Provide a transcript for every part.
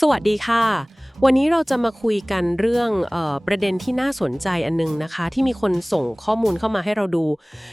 สวัสดีค่ะ วันนี้เราจะมาคุยกันเรื่องออประเด็นที่น่าสนใจอันนึงนะคะ ที่มีคนส่งข้อมูลเข้ามาให้เราดู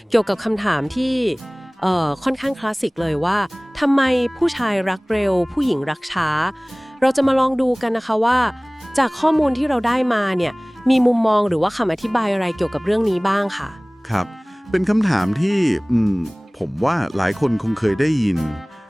เกี่ยวกับคำถามที่ค่อนข้างคลาสสิกเลยว่าทำไมผู้ชายรักเร็ว ผู้หญิงรักช้า เราจะมาลองดูกันนะคะว่า จากข้อมูลที่เราได้มาเนี่ยมีมุมมองหรือว่าคำอธิบายอะไรเกี่ยวกับเรื่องนี้บ้างค่ะ ครับ เป็นคำถามที่ผมว่าหลายคนคงเคยได้ยิน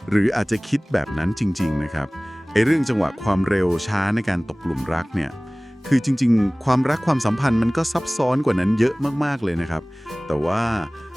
หรืออาจจะคิดแบบนั้นจริง ๆ นะครับ ไอ้เรื่องจังหวะความเร็วช้าในการตกหลุมรักเนี่ยคือจริงๆ ความรักความสัมพันธ์มันก็ซับซ้อนกว่านั้นเยอะมากๆเลยนะครับ แต่ว่า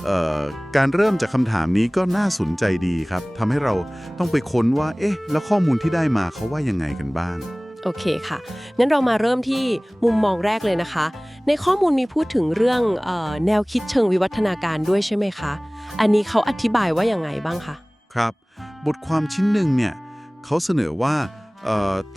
เอ่อการเริ่มจากคำถามนี้ก็น่าสนใจดีครับทำให้เราต้องไปค้นว่า เอ๊ะ แล้วข้อมูลที่ได้มาเขาว่ายังไงกันบ้าง โอเคค่ะ งั้นเรามาเริ่มที่มุมมองแรกเลยนะคะ ในข้อมูลมีพูดถึงเรื่องเออแนวคิดเชิงวิวัฒนาการด้วยใช่ไหมคะ อันนี้เขาอธิบายว่ายังไงบ้างคะ ครับ บทความชิ้นหนึ่งเนี่ย เขาเสนอว่า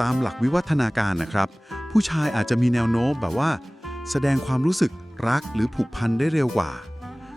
ตามหลักวิวัฒนาการนะครับ ผู้ชายอาจจะมีแนวโน้มแบบว่า แสดงความรู้สึกรักหรือผูกพันได้เร็วกว่า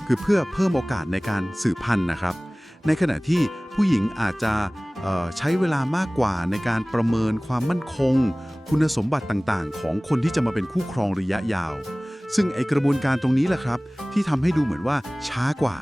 คือเพื่อเพิ่มโอกาสในการสืบพันธุ์นะครับ ในขณะที่ผู้หญิงอาจจะใช้เวลามากกว่าในการประเมินความมั่นคง คุณสมบัติต่างๆ ของคนที่จะมาเป็นคู่ครองระยะยาว ซึ่งไอกระบวนการตรงนี้แหละครับ ที่ทำให้ดูเหมือนว่าช้ากว่า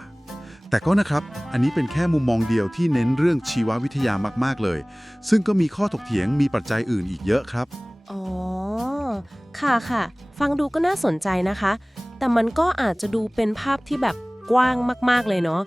แต่ก็นะครับ อันนี้เป็นแค่มุมมองเดียวที่เน้นเรื่องชีววิทยามากๆเลย ซึ่งก็มีข้อถกเถียงมีปัจจัยอื่นอีกเยอะครับ อ๋อ ค่ะค่ะ ฟังดูก็น่าสนใจนะคะ แต่มันก็อาจจะดูเป็นภาพที่แบบกว้างมากๆเลยเนาะ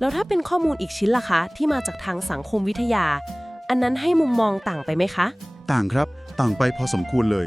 แล้วถ้าเป็นข้อมูลอีกชิ้นล่ะคะ ที่มาจากทางสังคมวิทยา อันนั้นให้มุมมองต่างไปไหมคะ ต่างครับ ต่างไปพอสมควรเลย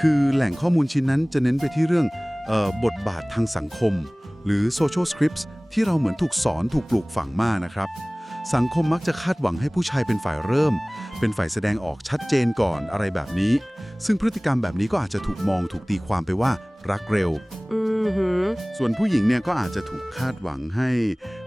คือแหล่งข้อมูลชิ้นนั้นจะเน้นไปที่เรื่องเออบทบาททางสังคม หรือ social scripts ที่เราเหมือนถูกสอนถูกปลูกฝังมานะครับ สังคมมักจะคาดหวังให้ผู้ชายเป็นฝ่ายเริ่ม เป็นฝ่ายแสดงออกชัดเจนก่อนอะไรแบบนี้ ซึ่งพฤติกรรมแบบนี้ก็อาจจะถูกมองถูกตีความไปว่ารักเร็วอือหือส่วนผู้หญิงเนี่ยก็อาจจะถูกคาดหวังให้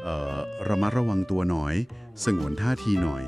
เอ่อระมัดระวังตัวหน่อย สงวนท่าทีหน่อย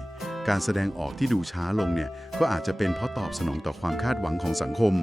การแสดงออกที่ดูช้าลงเนี่ยก็อาจจะเป็นเพราะตอบสนองต่อความคาดหวังของสังคม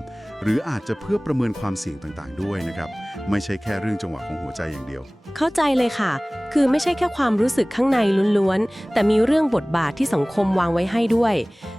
หรืออาจจะเพื่อประเมินความเสี่ยงต่างๆ ด้วยนะครับไม่ใช่แค่เรื่องจังหวะของหัวใจอย่างเดียว เข้าใจเลยค่ะ คือไม่ใช่แค่ความรู้สึกข้างในล้วนๆ แต่มีเรื่องบทบาทที่สังคมวางไว้ให้ด้วย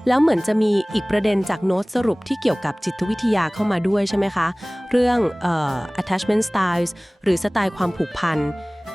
แล้วเหมือนจะมีอีกประเด็นจากโน้ตสรุปที่เกี่ยวกับจิตวิทยาเข้ามาด้วยใช่ไหมคะ เรื่องเอ่อ attachment styles หรือสไตล์ความผูกพัน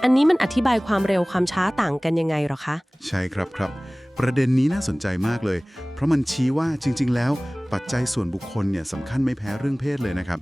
อันนี้มันอธิบายความเร็วความช้าต่างกันยังไงหรอคะ ใช่ครับครับ ประเด็นนี้น่าสนใจมากเลย เพราะมันชี้ว่าจริง ๆ แล้ว ปัจจัยส่วนบุคคลเนี่ยสำคัญไม่แพ้เรื่องเพศเลยนะครับ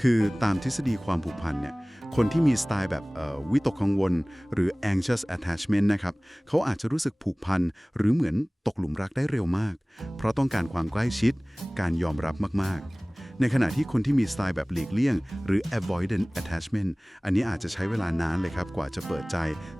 คือตามทฤษฎีความผูกพันเนี่ย คนที่มีสไตล์แบบวิตกกังวล หรือ anxious attachment นะครับ เขาอาจจะรู้สึกผูกพัน หรือเหมือนตกหลุมรักได้เร็วมาก เพราะต้องการความใกล้ชิด การยอมรับมากๆ ในขณะที่คนที่มีสไตล์แบบหลีกเลี่ยง หรือ avoidant attachment อันนี้อาจจะใช้เวลานานเลยครับ กว่าจะเปิดใจ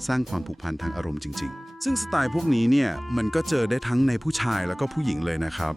สร้างความผูกพันทางอารมณ์จริง ๆ ซึ่งสไตล์พวกนี้เนี่ยมันก็เจอได้ทั้งในผู้ชายแล้วก็ผู้หญิงเลยนะครับ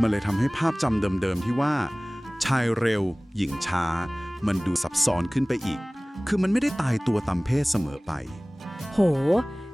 มันเลยทำให้ภาพจำเดิมๆที่ว่า ชายเร็ว หญิงช้า มันดูซับซ้อนขึ้นไปอีก คือมันไม่ได้ตายตัวตามเพศเสมอไป โห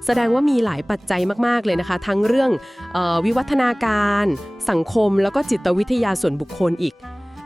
แสดงว่ามีหลายปัจจัยมาก ๆ เลยนะคะ ทั้งเรื่องเออวิวัฒนาการ สังคมแล้วก็จิตวิทยาส่วนบุคคลอีก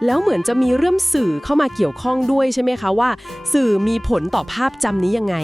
แล้วเหมือนจะมีเรื่องสื่อเข้ามาเกี่ยวข้องด้วยใช่ไหมคะว่า สื่อมีผลต่อภาพจำนี้ยังไง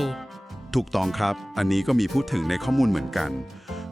ถูกต้องครับ อันนี้ก็มีพูดถึงในข้อมูลเหมือนกัน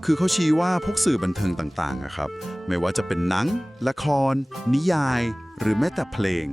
คือเขาชี้ว่าพวกสื่อบันเทิงต่างๆอะครับ ไม่ว่าจะเป็นหนัง ละคร นิยาย หรือแม้แต่เพลง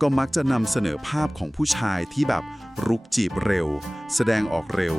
ก็มักจะนำเสนอภาพของผู้ชายที่แบบรุกจีบเร็ว แสดงออกเร็ว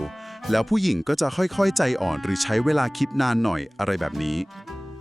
แล้วผู้หญิงก็จะค่อยๆ ใจอ่อนหรือใช้เวลาคิดนานหน่อยอะไรแบบนี้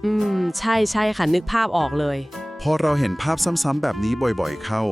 อืม ใช่ใช่ค่ะนึกภาพออกเลย พอเราเห็นภาพซ้ำๆแบบนี้บ่อยๆเข้า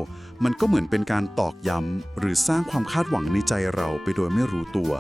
มันก็เหมือนเป็นการตอกย้ำหรือสร้างความคาดหวังในใจเราไปโดยไม่รู้ตัว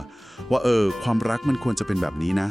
ว่าเออ ความรักมันควรจะเป็นแบบนี้นะ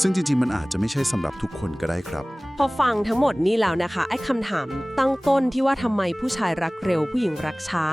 ซึ่งจริงๆ มันอาจจะไม่ใช่สำหรับทุกคนก็ได้ครับ พอฟังทั้งหมดนี้แล้วนะคะไอ้คำถามตั้งต้นที่ว่าทำไมผู้ชายรักเร็วผู้หญิงรักช้า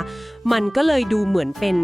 มันก็เลยดูเหมือนเป็น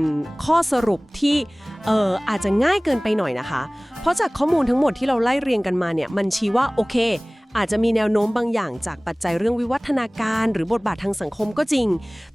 ข้อสรุปที่เอออาจจะง่ายเกินไปหน่อยนะคะ เพราะจากข้อมูลทั้งหมดที่เราไล่เรียงกันมาเนี่ยมันชี้ว่าโอเค อาจจะมีแนวโน้มบางอย่างจากปัจจัยเรื่องวิวัฒนาการหรือบทบาททางสังคมก็จริง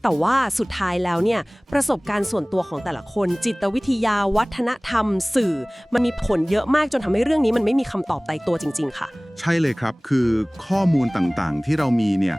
แต่ว่าสุดท้ายแล้วเนี่ยประสบการณ์ส่วนตัวของแต่ละคน จิตวิทยาวัฒนธรรม สื่อ มันมีผลเยอะมากจนทำให้เรื่องนี้มันไม่มีคำตอบตายตัวจริง ๆ ค่ะ ใช่เลยครับคือข้อมูลต่างๆ ที่เรามีเนี่ย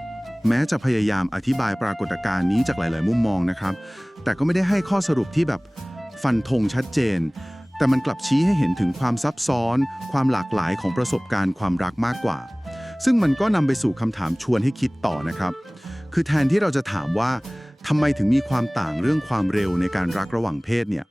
แม้จะพยายามอธิบายปรากฏการณ์นี้จากหลาย ๆ มุมมองนะครับ แต่ก็ไม่ได้ให้ข้อสรุปที่แบบฟันธงชัดเจน แต่มันกลับชี้ให้เห็นถึงความซับซ้อน ความหลากหลายของประสบการณ์ความรักมากกว่า ซึ่งมันก็นำไปสู่คำถามชวนให้คิดต่อนะครับ คือแทนที่เราจะถามว่าทำไมถึงมีความต่างเรื่องความเร็วในการรักระหว่างเพศเนี่ย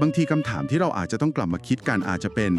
บางทีคำถามที่เราอาจจะต้องกลับมาคิดกันอาจจะเป็น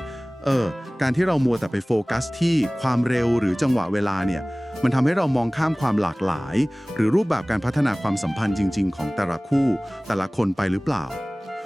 เออ การที่เรามัวแต่ไปโฟกัสที่ความเร็วหรือจังหวะเวลาเนี่ย มันทำให้เรามองข้ามความหลากหลาย หรือรูปแบบการพัฒนาความสัมพันธ์จริง ๆ ของแต่ละคู่ แต่ละคนไปหรือเปล่า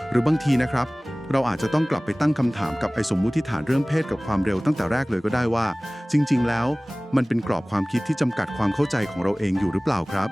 หรือบางทีนะครับ เราอาจจะต้องกลับไปตั้งคำถามกับไอ้สมมุติฐานเรื่องเพศกับความเร็วตั้งแต่แรกเลยก็ได้ว่า จริง ๆ แล้ว มันเป็นกรอบความคิดที่จำกัดความเข้าใจของเราเองอยู่หรือเปล่าครับ